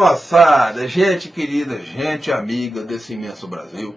Moçada, gente querida, gente amiga desse imenso Brasil.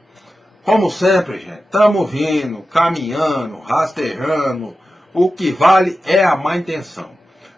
Como sempre, gente, estamos vindo, caminhando, rastejando. O que vale é a má intenção.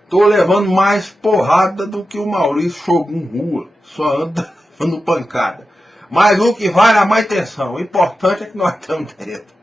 Tô levando mais porrada do que o Maurício Shogun Rua. Só anda levando pancada. Mas o que vale é a má intenção. O importante é que nós estamos dentro.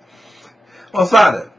Moçada,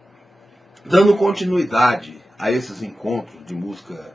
dando continuidade a esses encontros de música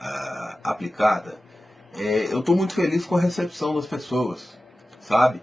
uh, aplicada, é, eu estou muito feliz com a recepção das pessoas, sabe?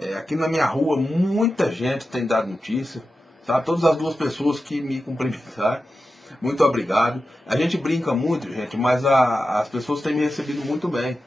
É, aqui na minha rua, muita gente tem dado notícia, sabe? Todas as duas pessoas que me cumprimentaram, muito obrigado. A gente brinca muito, gente, mas a, as pessoas têm me recebido muito bem,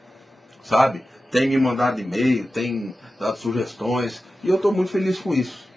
sabe? Tem me mandado e-mail, tem dado sugestões, e eu estou muito feliz com isso.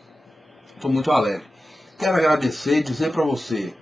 Estou muito alegre. Quero agradecer e dizer para você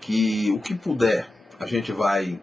que o que puder a gente vai,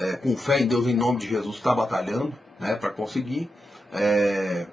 é, com fé em Deus, em nome de Jesus, estar tá batalhando né, para conseguir. É...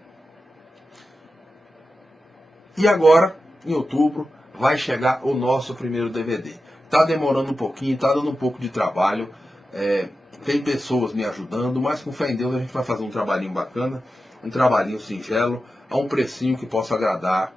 E agora, em outubro, vai chegar o nosso primeiro DVD. Está demorando um pouquinho, está dando um pouco de trabalho. É... Tem pessoas me ajudando, mas com fé em Deus a gente vai fazer um trabalhinho bacana, um trabalhinho singelo, a um precinho que possa agradar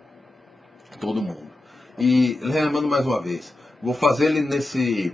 todo mundo. E lembrando mais uma vez, vou fazer ele nesse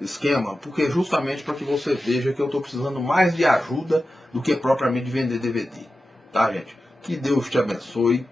esquema, porque justamente para que você veja que eu estou precisando mais de ajuda do que propriamente vender DVD. Tá, gente? Que Deus te abençoe,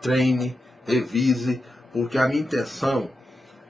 treine, revise, porque a minha intenção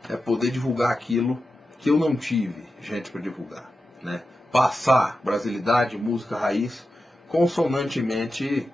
é poder divulgar aquilo que eu não tive gente para divulgar. Né? Passar brasilidade, música raiz, consonantemente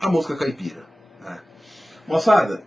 a música caipira. Né? Moçada,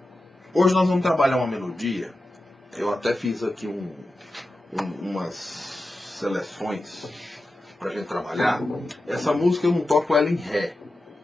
hoje nós vamos trabalhar uma melodia eu até fiz aqui um, um, umas seleções para gente trabalhar. Essa música eu não toco ela em Ré,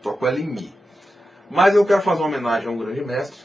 toco ela em Mi. Mas eu quero fazer uma homenagem a um grande mestre,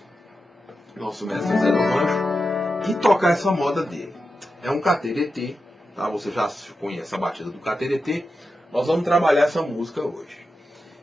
nosso mestre Zé do e tocar essa moda dele. É um cateretê, tá? Você já conhece a batida do cateretê. Nós vamos trabalhar essa música hoje.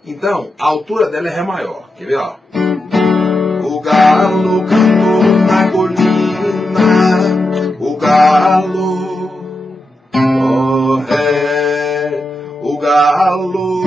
Então, a altura dela é Ré maior. Quer ver, ó? O galo galo, é, o galo,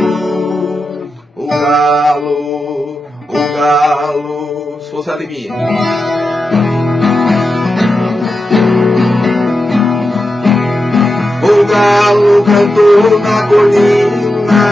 o galo, o galo, se fosse minha. O galo cantou na colina,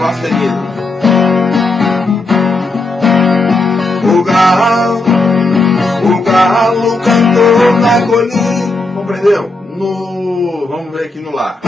parceria. Compreendeu? No, vamos ver aqui no lá.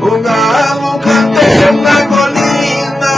O galo cantou na colina,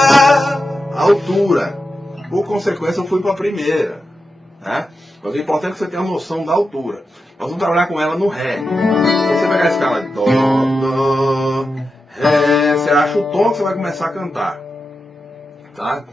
altura. Por consequência, eu fui para a primeira. Né? Mas o importante é que você tenha a noção da altura. Nós vamos trabalhar com ela no Ré. Você pegar a escala Dó, Dó, Ré, você acha o tom que você vai começar a cantar. Tá?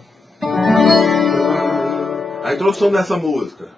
A introdução dessa música.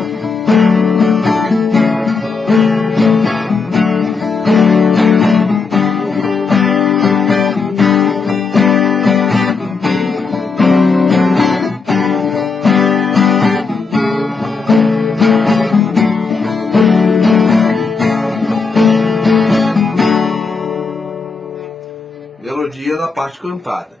Parte cantada.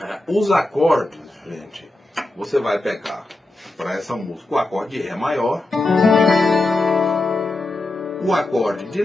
É, os acordes, gente, você vai pegar para essa música o acorde de Ré maior, o acorde de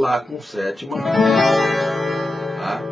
Lá com sétima, tá?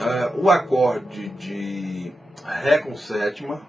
é, o acorde de Ré com sétima,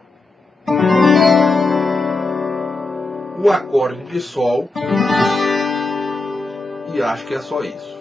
o acorde de Sol e acho que é só isso.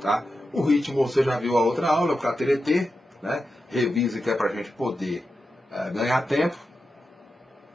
Tá? O ritmo você já viu a outra aula, o cateretê, né? Revise que é para a gente poder é, ganhar tempo.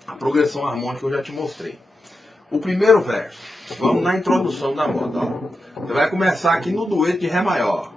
A progressão harmônica eu já te mostrei. O primeiro verso, vamos na introdução da moda. Ó. Você vai começar aqui no dueto de Ré maior.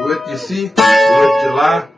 Dueto de Si, dueto de Lá,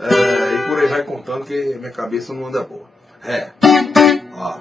é, e por aí vai contando que minha cabeça não anda boa. Ré. Ó.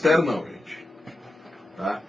mistério não, gente. Tá?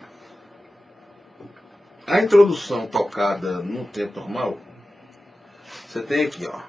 A introdução tocada no tempo normal, você tem aqui, ó.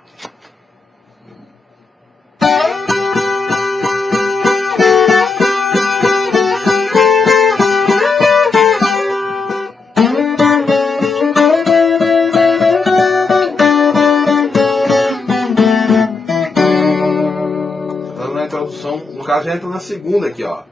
no caso já entra na segunda aqui, ó.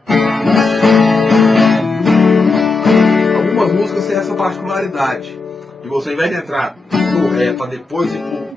Particularidade de você, ao invés de entrar para depois ir pro.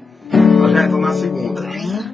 Ela já na segunda.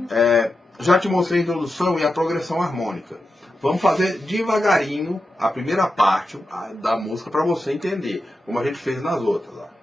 É, já te mostrei a introdução e a progressão harmônica. Vamos fazer devagarinho a primeira parte da música para você entender, como a gente fez nas outras. Ó.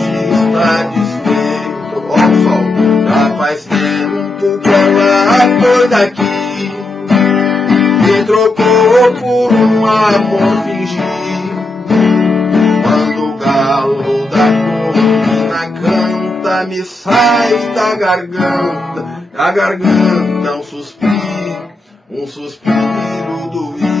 garganta um suspiro, um suspiro doído.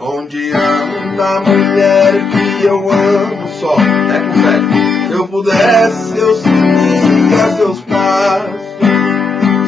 Onde anda a mulher que eu amo só? É com fé. Se eu pudesse, eu seguiria seus passos.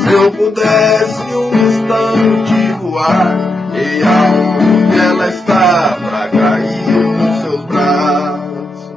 Se eu pudesse um instante voar, e aonde ela está pra cair nos seus braços.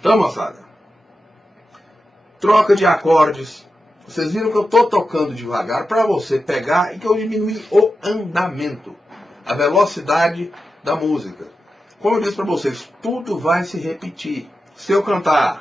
Então, moçada troca de acordes. Vocês viram que eu estou tocando devagar para você pegar e que eu diminui o andamento, a velocidade da música. Como eu disse para vocês, tudo vai se repetir. Se eu cantar.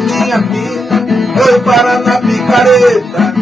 Mãozinha fina, foi parar na picareta.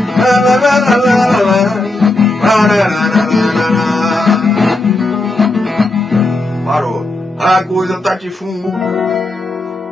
Parou. A coisa tá de fundo,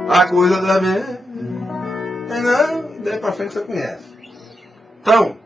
a coisa da minha. Mas não, daí pra frente você conhece. Então,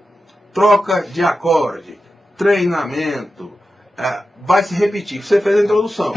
troca de acorde, treinamento, é, vai se repetir. Você fez a introdução.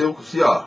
Bateu com si, ó.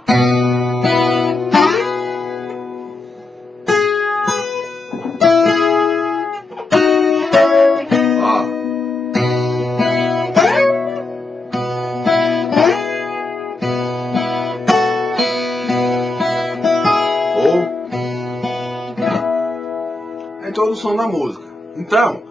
Introdução da música. Então,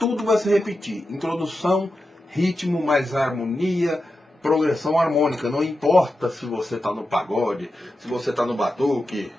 tudo vai se repetir. Introdução, ritmo, mais harmonia, progressão harmônica. Não importa se você está no pagode, se você está no batuque.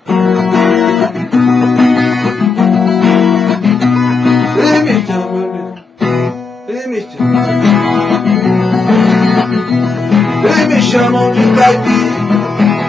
Ei, me chamam de caipira,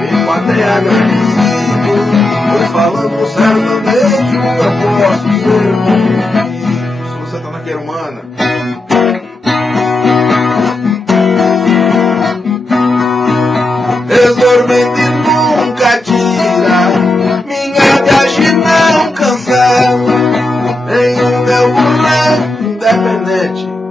fico até agradecido. Pois falando certamente,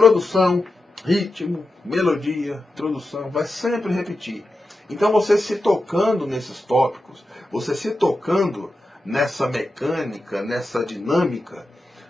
Introdução, ritmo, melodia, introdução, vai sempre repetir. Então você se tocando nesses tópicos, você se tocando nessa mecânica, nessa dinâmica,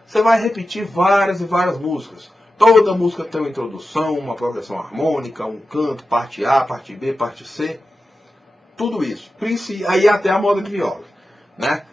você vai repetir várias e várias músicas. Toda música tem uma introdução, uma progressão harmônica, um canto, parte A, parte B, parte C. Tudo isso. Aí até a moda de viola. Né?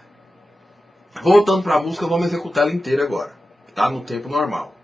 Voltando para a música, vamos executar ela inteira agora. Tá? No tempo normal.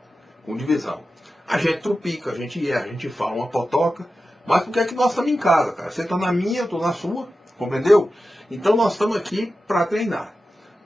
Com divisão. A gente trupica, a gente erra, a gente fala uma potoca. Mas porque é que nós estamos em casa, cara? Você está na minha, eu estou na sua. Compreendeu? Então nós estamos aqui para treinar.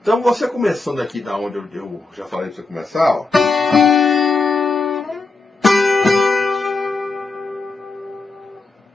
Então você começando aqui da onde eu, eu já falei para você começar, ó.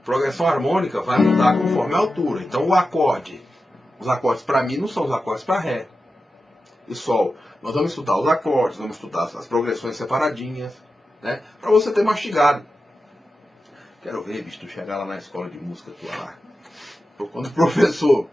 Progressão harmônica vai mudar conforme a altura. Então o acorde, os acordes para mim não são os acordes para ré e sol. Nós vamos estudar os acordes, vamos estudar as progressões separadinhas, né? Para você ter mastigado. Quero ver, bicho, tu chegar lá na escola de música tua lá. Pô, Quando o professor,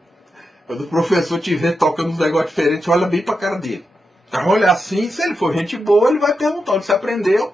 quando o professor te vê tocando uns negócios diferentes, olha bem pra cara dele. O cara vai olhar assim, se ele for gente boa, ele vai perguntar onde você aprendeu.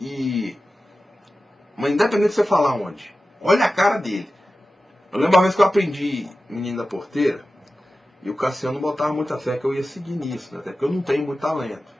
E. Mas independente de você falar onde, olha a cara dele. Eu lembro uma vez que eu aprendi Menino da Porteira, e o Cassiano botava muita fé que eu ia seguir nisso, né? até porque eu não tenho muito talento.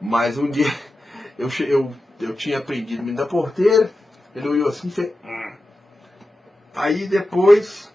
Mas um dia eu, eu, eu tinha aprendido Menino da Porteira, ele olhou assim e fez. "Hum." Aí depois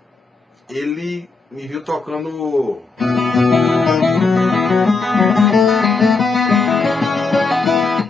ele me viu tocando.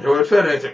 É uma diferença.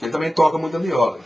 Ele também toca muita viola.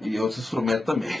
E outros instrumentos também.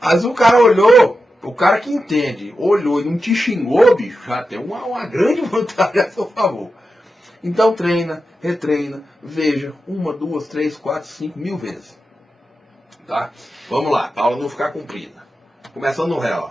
Mas o cara olhou, o cara que entende, olhou e não te xingou, bicho, já tem uma, uma grande vantagem a seu favor. Então treina, retreina, veja, uma, duas, três, quatro, cinco, mil vezes. Tá? Vamos lá, pra aula não ficar comprida. Começando no ré, ó.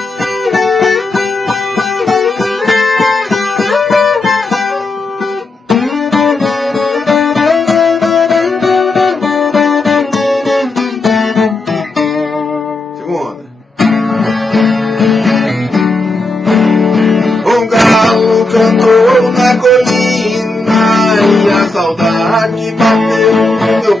Meu.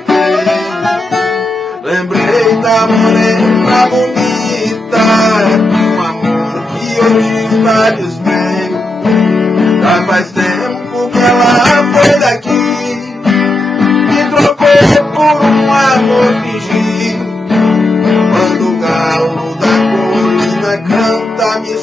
Lembrei da morena bonita, um amor que hoje está desfeito. Já faz tempo que ela foi daqui, me trocou por um amor fingido. Quando o galo da colina canta, me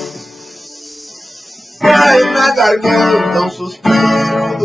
sai na garganta um suspiro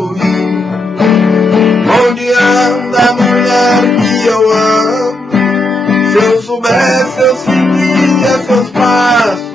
soubesse, eu seguiria seus passos.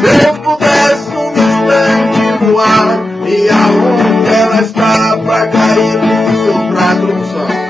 Se eu pudesse um instante voar, e aonde ela está pra cair no seu prato no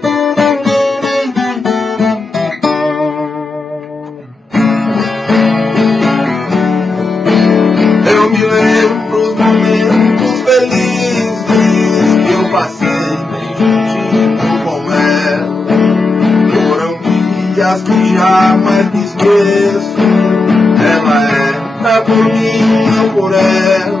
por mim, não por ela.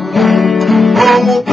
Como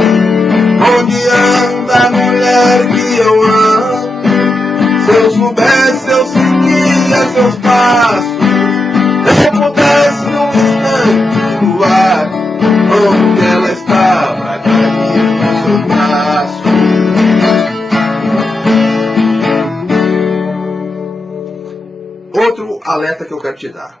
alerta que eu quero te dar.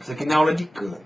Isso aqui não é aula de canto.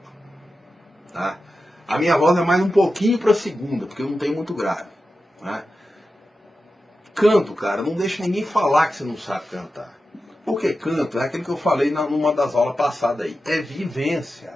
Tá? A minha voz é mais um pouquinho para segunda, porque eu não tenho muito grave. Né? Canto, cara, não deixa ninguém falar que você não sabe cantar. Porque canto é aquilo que eu falei numa das aulas passadas aí. É vivência.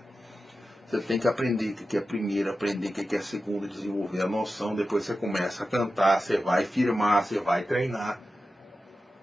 Você tem que aprender o que é primeiro, aprender o que é segundo, desenvolver a noção, depois você começa a cantar, você vai firmar, você vai treinar.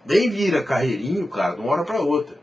Nem vira carreirinho, cara, de uma hora para outra.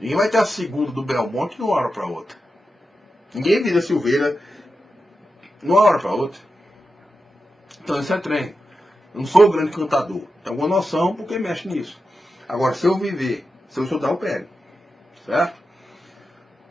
Ninguém vai ter a segunda do Belmonte de uma hora para outra. Ninguém vira Silveira de uma hora para outra. Então isso é treino. Eu não sou um grande cantador. Tenho alguma noção porque mexe nisso. Agora, se eu viver, se eu estudar, eu pego. Certo?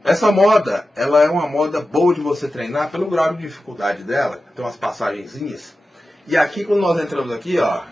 Essa moda, ela é uma moda boa de você treinar pelo grau de dificuldade dela. Tem umas passagenzinhas. E aqui, quando nós entramos aqui, ó.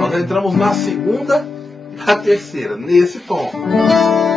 Nós entramos na segunda na terceira, nesse tom.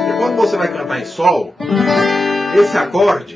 E quando você vai cantar em sol, esse acorde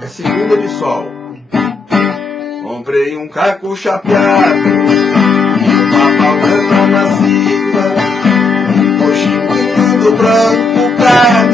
é segunda de sol. Comprei um caco chapeado e uma paulana macia, branco pra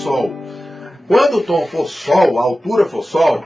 sol. Quando o tom for sol, a altura for sol,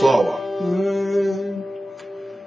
sol, ó.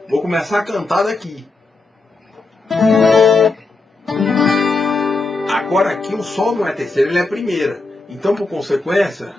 Vou começar a cantar daqui. Agora aqui o sol não é terceira, ele é primeira. Então, por consequência,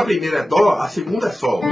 a primeira é dó, a segunda é sol.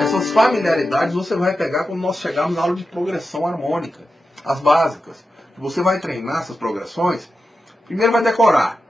Essas familiaridades você vai pegar quando nós chegarmos na aula de progressão harmônica, as básicas. Você vai treinar essas progressões, primeiro vai decorar.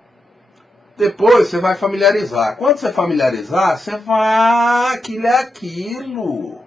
Depois você vai familiarizar. Quando você familiarizar, você vai. Ah, aquilo é aquilo.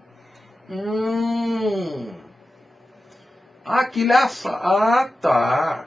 Hum. Aquilo é essa. Ah, tá.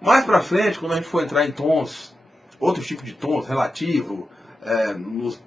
Mais pra frente, quando a gente for entrar em tons, outro tipo de tons, relativo, é, nos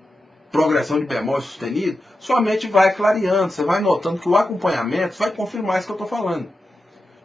progressão de bemol sustenido, sua mente vai clareando, você vai notando que o acompanhamento vai confirmar isso que eu estou falando.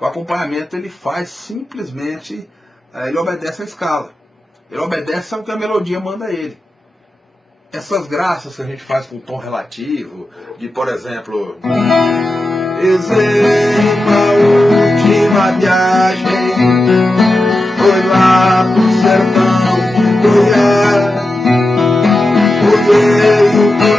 O acompanhamento ele faz simplesmente, é, ele obedece a escala. Ele obedece ao que a melodia manda ele. Essas graças que a gente faz com tom relativo, de por exemplo. Exemplo, a última viagem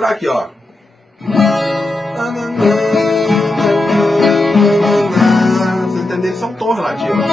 entrar aqui, ó. Vocês entenderam? São tons relativos.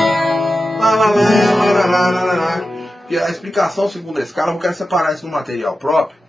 E a explicação, segundo esse cara, eu quero separar isso no material próprio,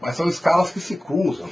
mas são escalas que se cruzam.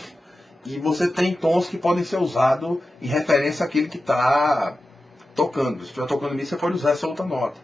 E você tem tons que podem ser usados em referência àquele que está tocando. Se estiver tocando em você pode usar essa outra nota.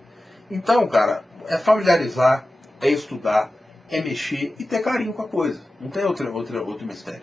Então, cara, é familiarizar, é estudar, é mexer e ter carinho com a coisa. Não tem outra, outra, outro mistério.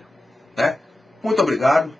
Né? Muito obrigado.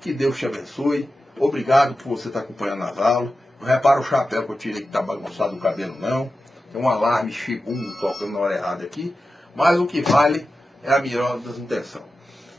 Que Deus te abençoe. Obrigado por você estar acompanhando as aulas. Não repara o chapéu que eu tirei que está bagunçado o cabelo, não. Tem um alarme chibum tocando na hora errada aqui. Mas o que vale é a melhor das intenções.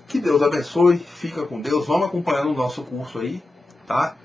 Que Deus abençoe. Fica com Deus. Vamos acompanhando o nosso curso aí. Tá?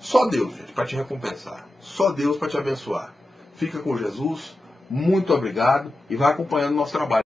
Só Deus, gente, para te recompensar. Só Deus para te abençoar. Fica com Jesus. Muito obrigado e vai acompanhando o nosso trabalho.